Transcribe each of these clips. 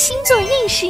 星座运势。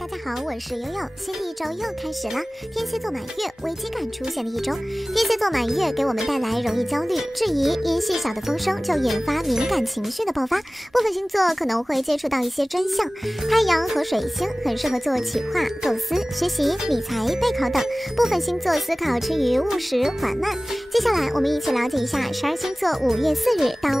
大家好，我是悠悠。新的一周又开始了，天蝎座满月，危机感出现的一周。天蝎座满月给我们带来容易焦虑、质疑，因细小的风声就引发敏感情绪的爆发。部分星座可能会接触到一些真相。太阳和水星很适合做企划、构思、学习、理财、备考等。部分星座思考趋于务实缓慢。接下来我们一起了解一下十二星座五月四日到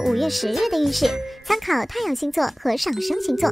五月十日的运势，参考太阳星座和上升星座。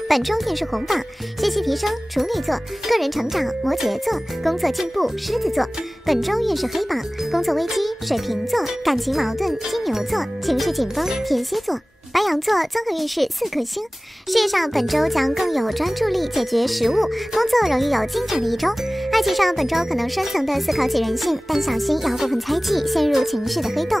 本周运势红榜：学习提升处女座，个人成长摩羯座，工作进步狮子座。本周运势黑榜：工作危机水瓶座，感情矛盾金牛座，情绪紧绷天蝎座。白羊座综合运势四颗星，事业上本周将更有专注力解决实物工作，容易有进展的一周。爱情上本周可能深层的思考起人性，但小心要过分猜忌，陷入情绪的黑洞。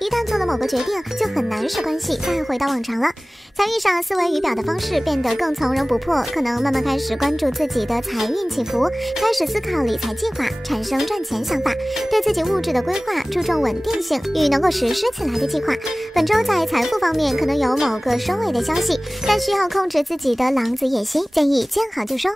一旦做了某个决定，就很难使关系再回到往常了。财运上思维语表的方式变得更从容不迫，可能慢慢开始关注自己的财运起伏，开始思考理财计划，产生赚钱想法，对自己物质的规划注重稳定性与能够实施起来的计划。本周在财富方面可能有。有某个收尾的消息，但需要控制自己的狼子野心，建议见好就收。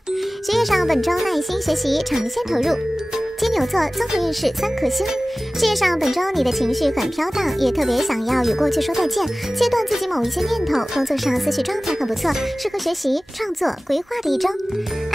学业上本周耐心学习，长线投入。金牛座综合运势三颗星，事业上本周你的情绪很飘荡，也特别想要与过去说再见，切断自己某一些念头。工作上思绪状态很不错，适合学习、创作、规划的一周。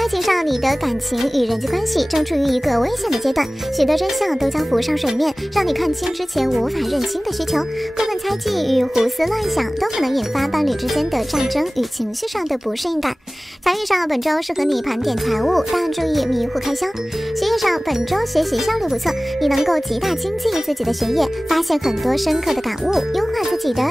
爱情上你的感情与人际关系正处于一个危险的阶段，许多真相都将浮上水面，让你看清之前无法认清的需求。过分猜忌与胡思乱想都可能引发伴侣之间的战争与情绪上的不适应感。财运上本周适合你盘点财务，但注意迷糊开销。学业上本周。周学习效率不错，你能够极大精进自己的学业，发现很多深刻的感悟，优化自己的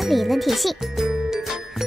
理论体系。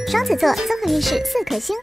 双子座综合运势四颗星。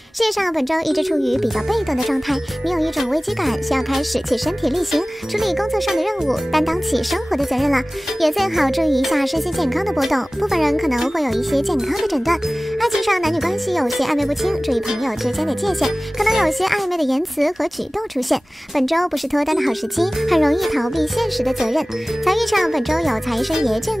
事业上本周一直处于比较被动的状态，你有一种危机感，需要开始去身体力行，处理工作上的任务，担当起生活的责任了。也最好注意一下身心健康的波动，部分人可能会有一些健康的诊断。爱情上男女关系有些暧昧不清，注意朋友之间的界限，可能有些暧昧的言辞和举动出现。本周不是脱单的好时机，很容易逃避现实的责任。财运上本周有财神爷眷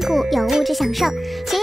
顾，有物质享受。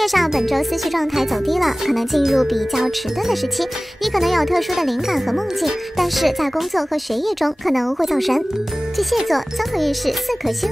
学业上本周思绪状态走低了，可能进入比较迟钝的时期，你可能有。特殊的灵感和梦境，但是在工作和学业中可能会走神。巨蟹座综合运势四颗星，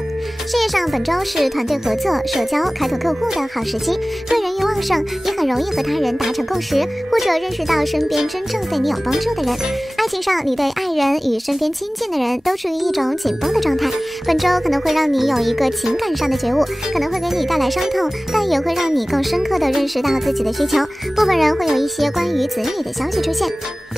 事业上本周是团队合作、社交、开拓客户的好时机，贵人运旺盛，也很容易和他人达成共识，或者认识到身边真正对你有帮助的人。爱情上，你对爱人与身边亲近的人都处于一种紧绷的状态，本周可能会让你有一个情感上的觉悟，可能会给你带来伤痛，但也会让你更深刻地认识到自己的需求。部分人会有一些关于子女的消息出现。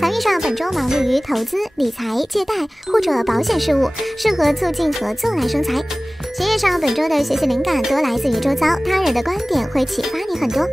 财运上本周忙碌于投资、理财、借贷或者保险事务，适合促进合作来生财。学业上本周的学习灵感多来自于周遭，他人的观点会启发你很多。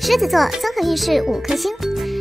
狮子座综合运势五颗星。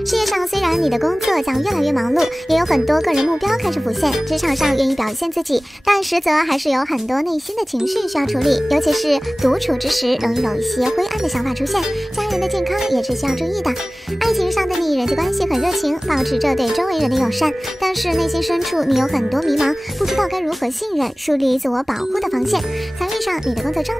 事业上虽然你的工作将越来越忙碌，也有很多个人目标开始浮现，职场上愿意表现自己，但实则还是有很多内心的情绪需要处理，尤其是独处之时，容易有一些灰暗的想法出现。家人的健康也是需要注意的。爱情上的你人际关系很热情，保持着对周围人的友善，但是内心深处你有很多迷茫，不知道该如何信任，树立自我保护的防线。财运上你的工作状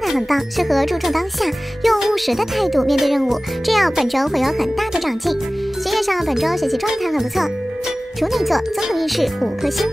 态很棒，适合注重当下，用务实的态度面对任务，这样本周会有很大的长进。学业上本周学习状态很不错，处女座综合运势五颗星。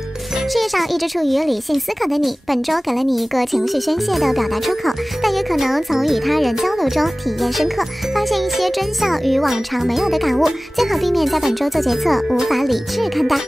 事业上一直处于理性思考的你，本周给了你一个情绪宣泄的表达出口，但也可能从与他人交流中体验深刻，发现一些真相与往常没有的感悟。最好避免在本周做决策无法理智看待。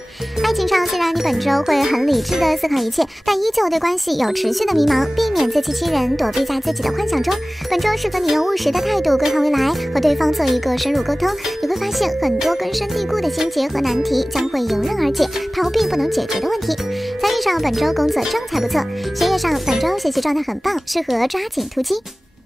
爱情上虽然你本周会很理智的思考一切，但依旧对关系有持续的迷茫，避免自欺欺人，躲避在自己的幻想中。本周适合你用务实的态度规划未来，和对方做一个深入沟通，你会发现很多根深蒂固的心结和难题将会迎刃而解，逃避不能解决的问题。财运上本周工作状态不错，学业上本周学习状态很棒，适合抓紧突击。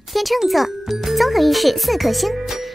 天秤座综合运势四颗星。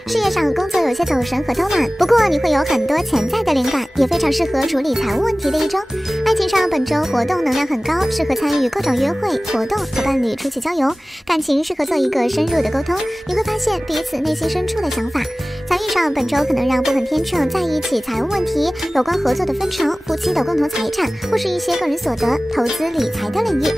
事业上工作有些走神和偷懒，不过你会有很多潜在的灵感，也非常适合处理财务问题的一周。爱情上本周活动能量很高，适合参与各种约会活动，和伴侣出去郊游。感情适合做一个深入的沟通，你会发现彼此内心深处的想法。财运上本周可能让部分天秤在一起财务问题，有关合作的分成、夫妻的共同财产，或是一些个人所得、投资理财的领域，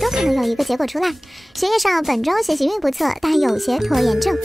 都可能有一个结果出来。学业上本周学习运不错，但有些拖延症。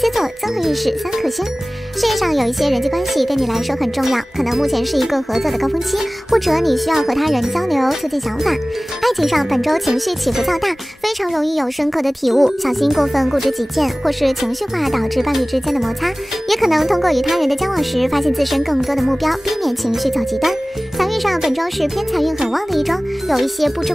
蝎座综合运势三颗星。事业上有一些人际关系对你来说很重要，可能目前是一个合作的高峰期，或者你需要和他人交流，促进想法。爱情上，本周情绪起伏较大，非常容易有深刻的体悟，小心过分固执己见，或是情绪化导致伴侣之间的摩擦，也可能通过与他人的交往时，发现自身更多的目标，避免情绪走极端。财运上，本周是偏财运很旺的一周，有一些不知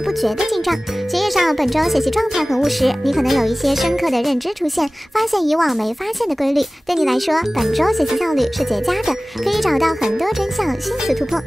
不觉的进账。学业上，本周学习状态很务实，你可能有一些深刻的认知出现，发现以往没发现的规律，对你来说，本周学习效率是绝佳的，可以找到很多真相，迅速突破。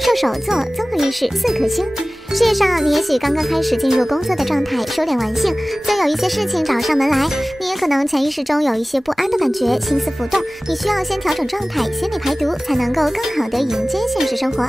射手座综合运势四颗星。事业上，你也许刚刚开始进入工作的状态，收敛玩性，就有一些事情找上门来。你也可能潜意识中有一些不安的感觉，心思浮动，你需要先调整状态，心理排毒，才能够更好的迎接现实生活。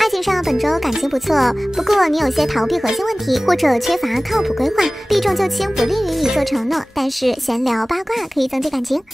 爱情上，本周感情不错，不过你有些逃避核心问题，或者缺乏靠谱规划，避重就轻不利于你做承诺。但是闲聊八卦可以增进感情。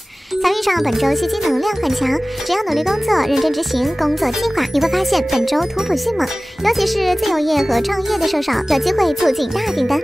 财运上，本周吸金能量很强，只要努力工作，认真执行工作计划，你会发现本周突破迅猛，尤其是自由业和创业的射手，有机会促进大订单。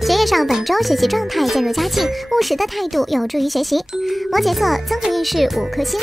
学业上，本周学习状态渐入佳境，务实的态度有助于学习。摩羯座综合运势五颗星。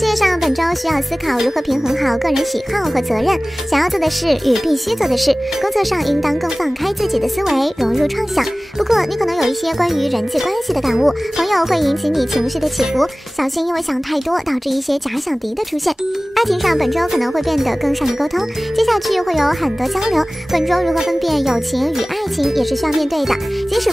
事业上，本周需要思考如何平衡好个人喜好和责任，想要做的事与必须做的事。工作上应当更放开自己的思维，融入创想。不过，你可能有一些关于人际关系的感悟，朋友会引起你情绪的起伏，小心因为想太多导致一些假想敌的出现。爱情上，本周可能会变得更善于沟通，接下去会有很多交流。本周如何分辨友情与爱情也是需要面对的，即使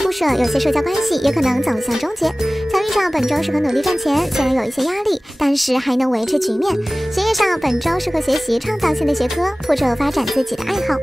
不舍，有些社交关系也可能走向终结。财运上，本周适合努力赚钱，虽然有一些压力，但是还能维持局面。学业上，本周适合学习创造性的学科或者发展自己的爱好。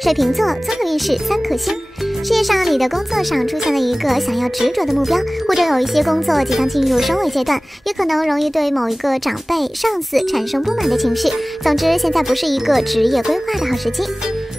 水瓶座综合运势三颗星。事业上，你的工作上出现了一个想要执着的目标，或者有一些工作即将进入收尾阶段，也可能容易对某一个长辈、上司产生不满的情绪。总之，现在不是一个职业规划的好时机。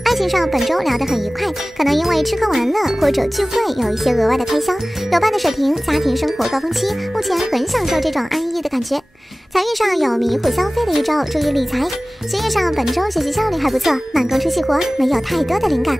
爱情上，本周聊得很愉快，可能因为吃喝玩乐或者聚会有一些额外的开销。有伴的水瓶，家庭生活高峰期，目前很享受这种安逸的感觉。财运上有迷糊消费的一周，注意理财。学业上，本周学习效率还不错，慢工出细活，没有太多的灵感。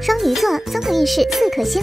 双鱼座综合运势四颗星，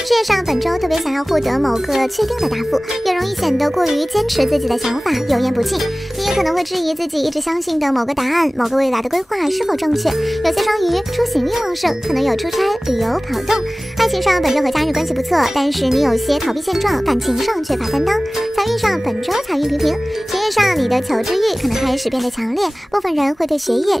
事业上本周特别想要获得某个确定的答复，容易显得过于坚持自己的想法，油盐不进。你也可能会质疑自己一直相信的某个答案、某个未来的规划是否正确。有些双鱼出行欲旺盛，可能有出差、旅游、跑动。爱情上本周和家人关系不错，但是你有些逃避现状，感情上缺乏担当。财运上本周财运平平，学业上你的求知欲可能开始变得强烈，部分人会对学业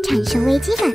产生危机感。